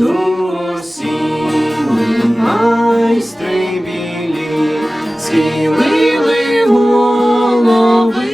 Прийду осінні майстри білі, схилили голови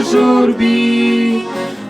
в журбі,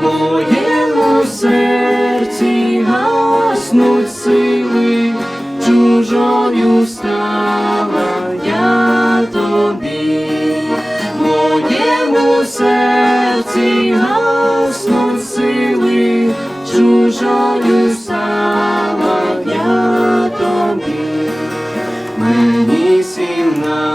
в моєму серці гаснуть сили, чужою стала я тобі, в моєму серці.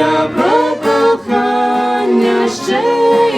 Я про кохання ще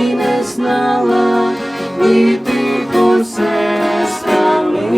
й не знала, ми тихо сестрами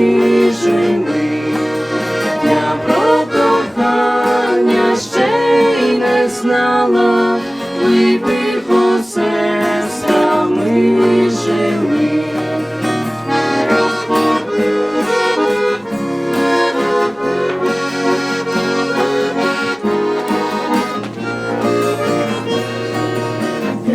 жили. Я про кохання ще й не знала,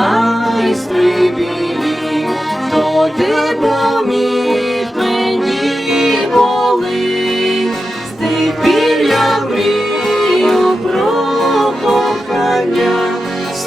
садила айстри білі, то ти поміг мені болить. З тих пір я мрію про кохання, з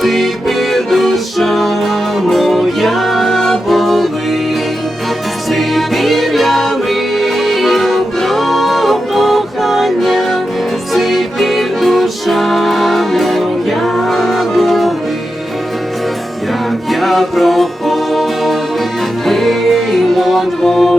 мимо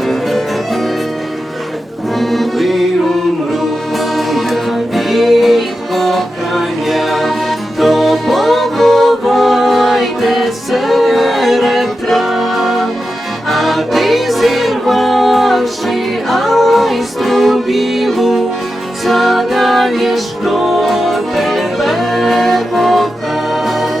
задаєш, хто тебе кохав,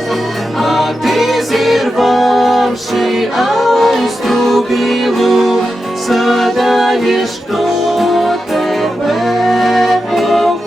а ти зірвавши айстру білу, задаєш, хто тебе кохав.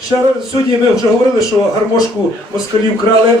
Ще раз, сьогодні ми вже говорили, що гармошку москалі вкрали в е,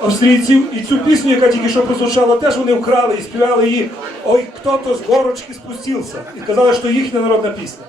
австрійців. І цю пісню, яка тільки що прозвучала, теж вони вкрали і співали її Ой, хто то з горочки спустився. І казали, що їхня народна пісня.